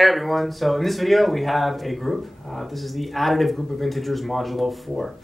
Hey everyone, so in this video we have a group. Uh, this is the additive group of integers modulo 4.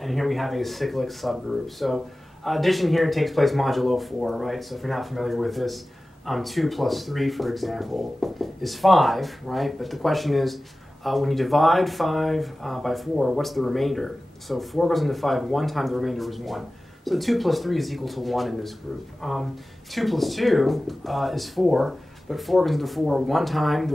And here we have a cyclic subgroup. So uh, addition here takes place modulo 4, right? So if you're not familiar with this, um, 2 plus 3, for example, is 5, right? But the question is, uh, when you divide 5 uh, by 4, what's the remainder? So 4 goes into 5 one time, the remainder is 1. So 2 plus 3 is equal to 1 in this group. Um, 2 plus 2 uh, is 4. But 4 goes into 4 one time, the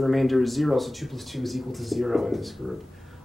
remainder is 0, so 2 plus 2 is equal to 0 in this group.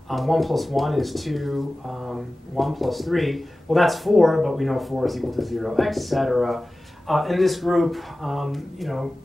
Um, 1 plus 1 is 2, um, 1 plus 3, well that's 4, but we know 4 is equal to 0, etc. Uh, in this group, um, you know,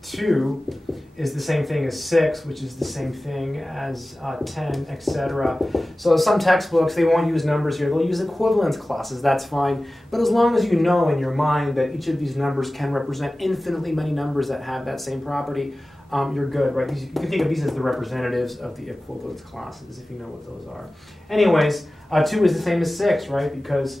2 is the same thing as 6, which is the same thing as uh, 10, etc. So some textbooks, they won't use numbers here. They'll use equivalence classes, That's fine. But as long as you know in your mind that each of these numbers can represent infinitely many numbers that have that same property, um, you're good, right? You can think of these as the representatives of the equivalence classes if you know what those are. Anyways, uh, 2 is the same as 6, right? Because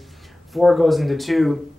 4 goes into 2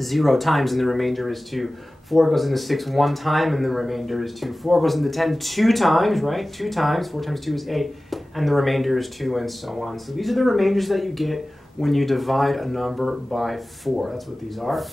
zero times and the remainder is 2. 4 goes into 6 one time, and the remainder is 2. 4 goes into 10 two times, right? Two times. 4 times 2 is 8, and the remainder is 2, and so on. So these are the remainders that you get when you divide a number by 4. That's what these are.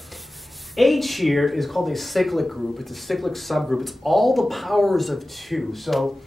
H here is called a cyclic group. It's a cyclic subgroup. It's all the powers of 2. So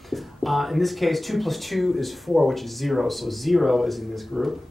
uh, in this case, 2 plus 2 is 4, which is 0. So 0 is in this group.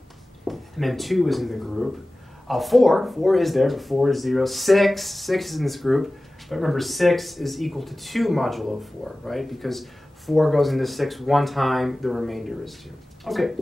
And then 2 is in the group. Uh, 4, 4 is there, but 4 is 0. 6, 6 is in this group. But remember, 6 is equal to 2 modulo 4, right? Because 4 goes into 6 one time, the remainder is 2. Okay,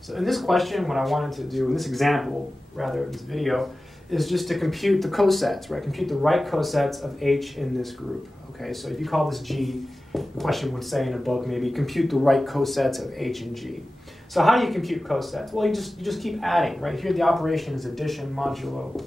so in this question, what I wanted to do, in this example, rather, in this video, is just to compute the cosets, right? Compute the right cosets of H in this group, okay? So if you call this G, the question would say in a book maybe, compute the right cosets of H and G. So how do you compute cosets? Well, you just, you just keep adding, right? Here the operation is addition modulo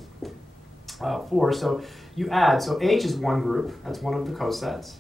uh, 4. So you add. So H is one group. That's one of the cosets.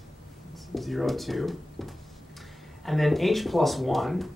0, 2. And then H plus 1.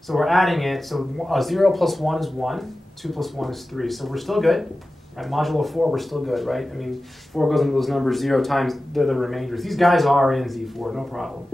So we're adding it. So uh, 0 plus 1 is 1. 2 plus 1 is 3. So we're still good. Right? Modulo 4, we're still good, right? I mean, 4 goes into those numbers 0 times, they're the remainders. These guys are in Z4, no problem.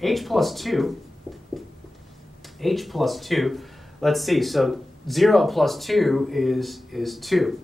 H plus 2 h plus 2. Let's see, so 0 plus 2 is, is 2.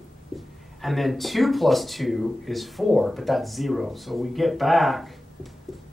And then 2 plus 2 is 4, but that's 0. So we get back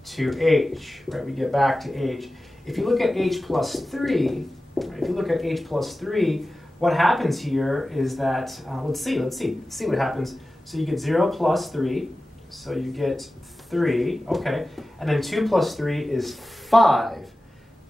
to h, right? We get back to h. If you look at h plus 3, right, if you look at h plus 3, what happens here is that, uh, let's see, let's see, let's see what happens. So you get 0 plus 3, so you get 3, okay. And then 2 plus 3 is 5.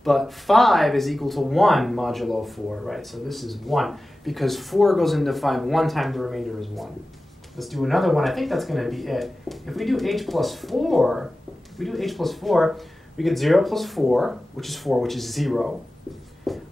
But 5 is equal to 1 modulo 4, right? So this is 1. Because 4 goes into 5 one time, the remainder is 1. Let's do another one. I think that's going to be it. If we do h plus 4, if we do h plus 4, we get 0 plus 4, which is 4, which is 0.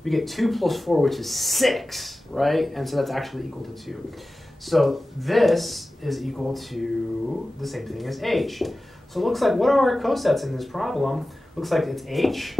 We get 2 plus 4, which is 6, right? And so that's actually equal to 2. So this is equal to the same thing as h. So it looks like, what are our cosets in this problem? Looks like it's h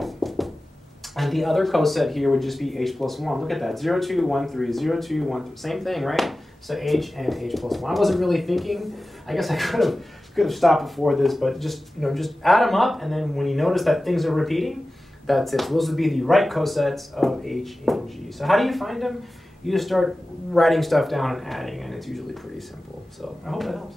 and the other coset here would just be h plus 1. Look at that, 0, 2, 1, 3, 0, 2, 1, 3. Same thing, right? So h and h plus 1. I wasn't really thinking. I guess I could have could have stopped before this, but just you know just add them up, and then when you notice that things are repeating, that's it. So those would be the right cosets of h and g. So how do you find them? You just start writing stuff down and adding, and it's usually pretty simple. So I hope that helps.